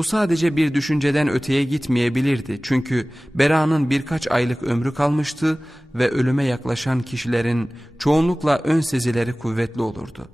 Bu sadece bir düşünceden öteye gitmeyebilirdi. Çünkü Bera'nın birkaç aylık ömrü kalmıştı ve ölüme yaklaşan kişilerin çoğunlukla ön sezileri kuvvetli olurdu.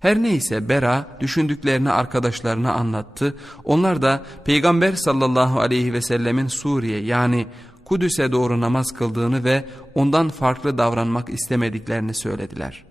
Her neyse Bera düşündüklerini arkadaşlarına anlattı. Onlar da Peygamber sallallahu aleyhi ve sellemin Suriye yani Kudüs'e doğru namaz kıldığını ve ondan farklı davranmak istemediklerini söylediler.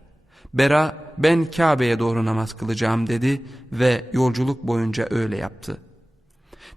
Bera ben Kabe'ye doğru namaz kılacağım dedi ve yolculuk boyunca öyle yaptı.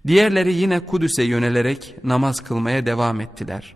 Diğerleri yine Kudüs'e yönelerek namaz kılmaya devam ettiler.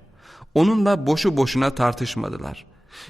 Onunla boşu boşuna tartışmadılar.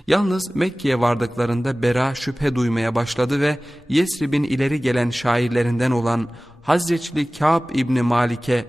Yalnız Mekke'ye vardıklarında Bera şüphe duymaya başladı ve Yesrib'in ileri gelen şairlerinden olan Hazreçli Kâb İbni Malik'e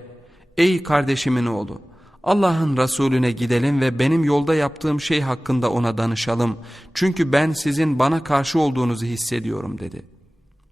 ''Ey kardeşimin oğlu Allah'ın Resulüne gidelim ve benim yolda yaptığım şey hakkında ona danışalım. Çünkü ben sizin bana karşı olduğunuzu hissediyorum dedi.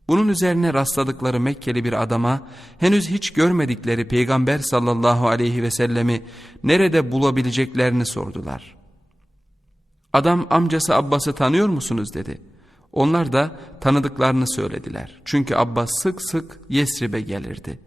Bunun üzerine rastladıkları Mekkeli bir adama henüz hiç görmedikleri Peygamber sallallahu aleyhi ve sellemi nerede bulabileceklerini sordular. Adam amcası Abbas'ı tanıyor musunuz dedi. Onlar da tanıdıklarını söylediler. Çünkü Abbas sık sık Yesrib'e gelirdi.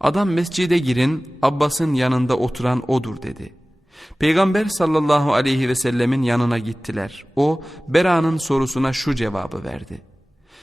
Adam mescide girin Abbas'ın yanında oturan odur dedi. Peygamber sallallahu aleyhi ve sellemin yanına gittiler. O Bera'nın sorusuna şu cevabı verdi.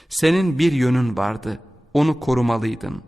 Senin bir yönün vardı onu korumalıydın.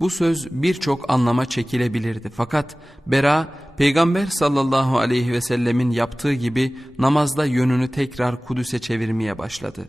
Bu söz birçok anlama çekilebilirdi fakat Bera Peygamber sallallahu aleyhi ve sellemin yaptığı gibi namazda yönünü tekrar Kudüs'e çevirmeye başladı.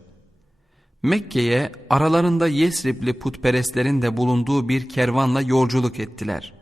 Mekke'ye aralarında Yesribli putperestlerin de bulunduğu bir kervanla yolculuk ettiler.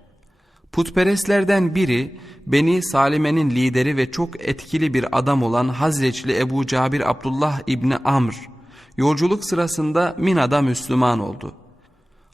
Putperestlerden biri Beni Salime'nin lideri ve çok etkili bir adam olan Hazreçli Ebu Cabir Abdullah İbni Amr yolculuk sırasında Mina'da Müslüman oldu.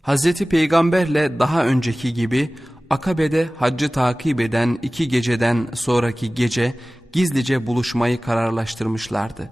Hazreti Peygamberle daha önceki gibi Akabe'de haccı takip eden iki geceden sonraki gece gizlice buluşmayı kararlaştırmışlardı.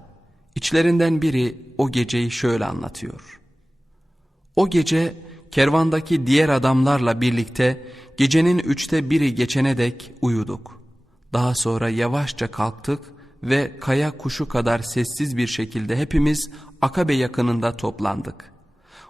İçlerinden biri o geceyi şöyle anlatıyor. O gece kervandaki diğer adamlarla birlikte gecenin üçte biri geçene dek uyuduk. Daha sonra yavaşça kalktık ve kaya kuşu kadar sessiz bir şekilde hepimiz Akabe yakınında toplandık.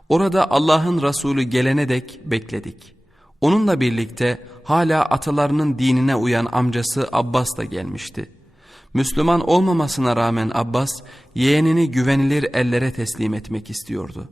Orada Allah'ın Resulü gelene dek bekledik. Onunla birlikte hala atalarının dinine uyan amcası Abbas da gelmişti. Müslüman olmamasına rağmen Abbas yeğenini güvenilir ellere teslim etmek istiyordu.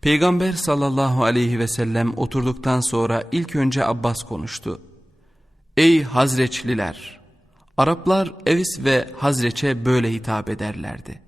Peygamber sallallahu aleyhi ve sellem oturduktan sonra ilk önce Abbas konuştu. Ey Hazreçliler! Araplar Evis ve Hazreç'e böyle hitap ederlerdi.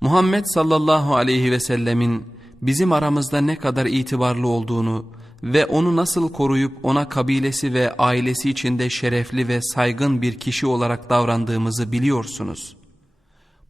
Muhammed sallallahu aleyhi ve sellemin bizim aramızda ne kadar itibarlı olduğunu ve onu nasıl koruyup ona kabilesi ve ailesi içinde şerefli ve saygın bir kişi olarak davrandığımızı biliyorsunuz.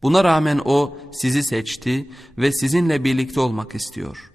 Buna rağmen o sizi seçti ve sizinle birlikte olmak istiyor.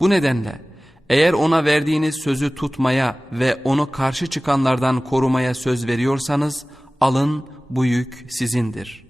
Bu nedenle eğer ona verdiğiniz sözü tutmaya ve onu karşı çıkanlardan korumaya söz veriyorsanız alın bu yük sizindir.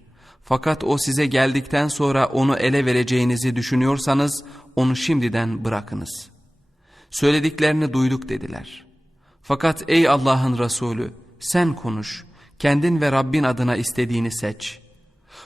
Fakat o size geldikten sonra onu ele vereceğinizi düşünüyorsanız onu şimdiden bırakınız.'' Söylediklerini duyduk dediler. Fakat ey Allah'ın Resulü sen konuş, kendin ve Rabbin adına istediğini seç.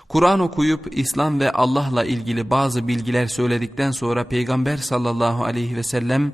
Kur'an okuyup İslam ve Allah'la ilgili bazı bilgiler söyledikten sonra Peygamber sallallahu aleyhi ve sellem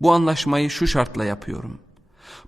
bu anlaşmayı şu şartla yapıyorum.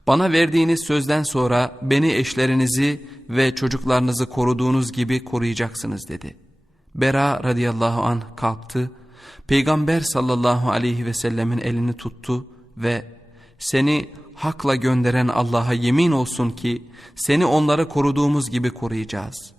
Bana verdiğiniz sözden sonra beni eşlerinizi ve çocuklarınızı koruduğunuz gibi koruyacaksınız dedi. Bera radıyallahu an kalktı Peygamber sallallahu aleyhi ve sellemin elini tuttu ve seni hakla gönderen Allah'a yemin olsun ki seni onları koruduğumuz gibi koruyacağız.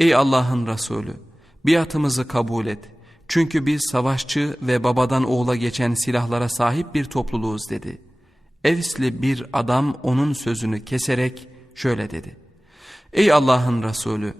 Ey Allah'ın Resulü biatımızı kabul et. Çünkü biz savaşçı ve babadan oğula geçen silahlara sahip bir topluluğuz dedi. Evsli bir adam onun sözünü keserek şöyle dedi. Ey Allah'ın Resulü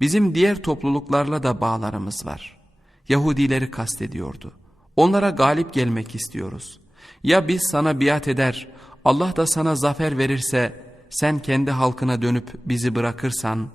bizim diğer topluluklarla da bağlarımız var.'' Yahudileri kastediyordu. Onlara galip gelmek istiyoruz. Ya biz sana biat eder, Allah da sana zafer verirse sen kendi halkına dönüp bizi bırakırsan,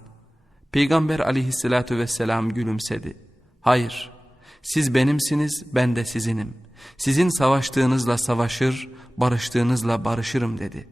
Peygamber aleyhissalatü vesselam gülümsedi. Hayır, siz benimsiniz, ben de sizinim. Sizin savaştığınızla savaşır, barıştığınızla barışırım dedi.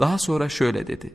Daha sonra şöyle dedi.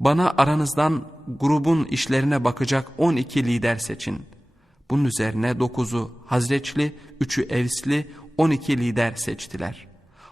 Bana aranızdan grubun işlerine bakacak 12 lider seçin. Bunun üzerine dokuzu Hazreçli, üçü Evsli, on iki lider seçtiler.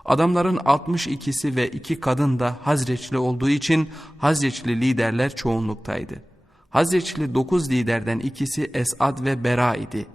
Adamların 62'si ve iki kadın da Hazreçli olduğu için Hazreçli liderler çoğunluktaydı. Hazreçli 9 liderden ikisi Esad ve Bera idi.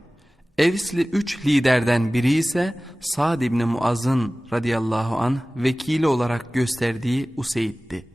Evsli 3 liderden biri ise Sa'd ibn Muaz'ın radıyallahu an vekili olarak gösterdiği Useyd'di.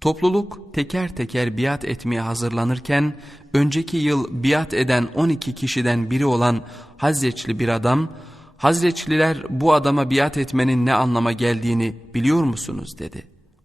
Topluluk teker teker biat etmeye hazırlanırken önceki yıl biat eden 12 kişiden biri olan Hazreçli bir adam Hazreçliler bu adama biat etmenin ne anlama geldiğini biliyor musunuz dedi.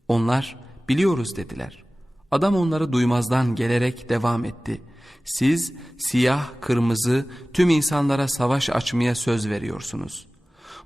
Onlar biliyoruz dediler. Adam onları duymazdan gelerek devam etti. Siz siyah, kırmızı tüm insanlara savaş açmaya söz veriyorsunuz.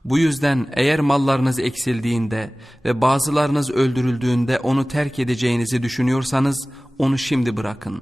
Bu yüzden eğer mallarınız eksildiğinde ve bazılarınız öldürüldüğünde onu terk edeceğinizi düşünüyorsanız onu şimdi bırakın.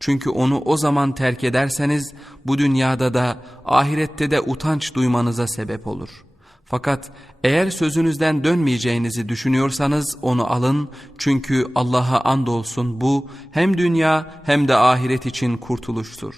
Çünkü onu o zaman terk ederseniz bu dünyada da ahirette de utanç duymanıza sebep olur. Fakat eğer sözünüzden dönmeyeceğinizi düşünüyorsanız onu alın çünkü Allah'a andolsun bu hem dünya hem de ahiret için kurtuluştur.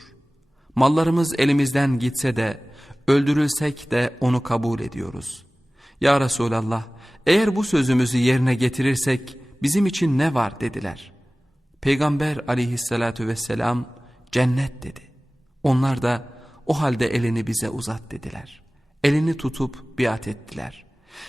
Mallarımız elimizden gitse de öldürülsek de onu kabul ediyoruz. Ya Resulallah eğer bu sözümüzü yerine getirirsek bizim için ne var dediler. Peygamber aleyhissalatu vesselam cennet dedi. Onlar da o halde elini bize uzat dediler. Elini tutup biat ettiler.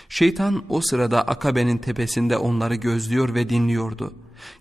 Şeytan o sırada Akabe'nin tepesinde onları gözlüyor ve dinliyordu.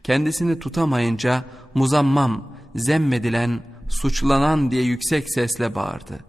Kendisini tutamayınca muzammam, zemmedilen, suçlanan diye yüksek sesle bağırdı.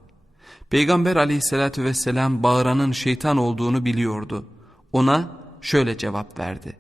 Peygamber aleyhissalatü vesselam bağıranın şeytan olduğunu biliyordu. Ona şöyle cevap verdi.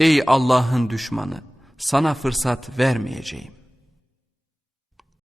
Ey Allah'ın düşmanı! sana fırsat vermeyeceğim.